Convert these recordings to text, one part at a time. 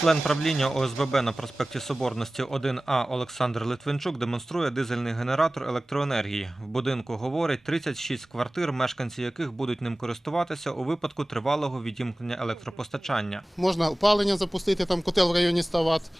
Член правління ОСББ на проспекті Соборності 1А Олександр Литвинчук демонструє дизельний генератор електроенергії. В будинку говорить 36 квартир, мешканці яких будуть ним користуватися у випадку тривалого відімкнення електропостачання. Можна опалення запустити, там котел в районі 100 Вт,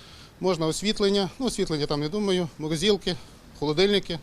можна освітлення, ну освітлення там не думаю, морозилки, холодильники,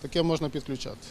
таке можна підключати.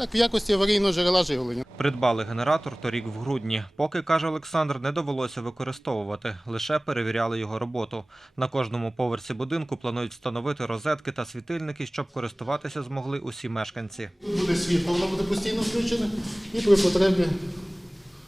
Так, в якості аварійного джерела живлення. Придбали генератор торік в грудні. Поки, каже Олександр, не довелося використовувати, лише перевіряли його роботу. На кожному поверсі будинку планують встановити розетки та світильники, щоб користуватися змогли усі мешканці. Тут буде світло, воно буде постійно включене і при потребі,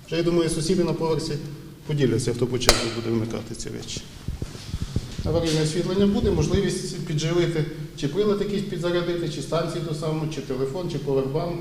вже я думаю, сусіди на поверсі поділяться, хто по черзі буде вмикати ці речі. Аварійне освітлення буде, можливість підживити, чи прилад якийсь підзарядити, чи станцію ту саму, чи телефон, чи повербанк.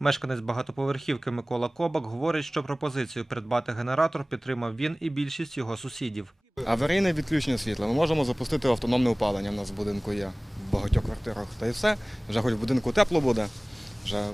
Мешканець багатоповерхівки Микола Кобак говорить, що пропозицію придбати генератор підтримав він і більшість його сусідів. Аварійне відключення світла. Ми можемо запустити автономне опалення. У нас в будинку є в багатьох квартирах. Та й все. Вже хоч в будинку тепло буде, вже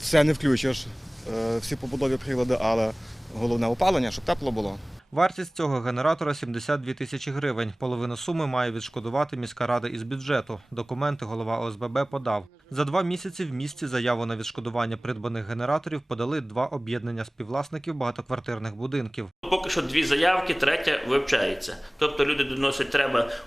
все не включиш, е, всі побудові прилади, але головне опалення, щоб тепло було. Вартість цього генератора 72 тисячі гривень. Половину суми має відшкодувати міська рада із бюджету. Документи голова ОСББ подав. За два місяці в місті заяву на відшкодування придбаних генераторів подали два об'єднання співвласників багатоквартирних будинків. Поки що дві заявки, третя вивчається. Тобто люди доносять, треба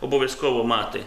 обов'язково мати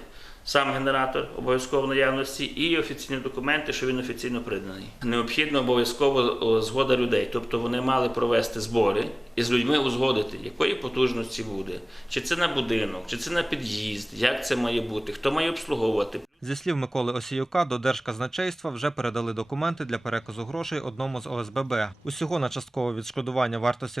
сам генератор, обов'язково в наявності і офіційні документи, що він офіційно приданий. Необхідно обов'язково згода людей. Тобто вони мали провести збори і з людьми узгодити, якої потужності буде, чи це на будинок, чи це на під'їзд, як це має бути, хто має обслуговувати. Зі слів Миколи Осіюка, до Держказначейства вже передали документи для переказу грошей одному з ОСББ. Усього на часткове відшкодування вартості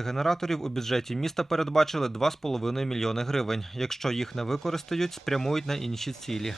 генераторів у бюджеті міста передбачили 2,5 мільйони гривень. Якщо їх не використають, спрямують на інші цілі.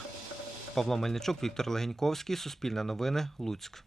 Павло Мельничук, Віктор Легеньковський, Суспільне новини, Луцьк.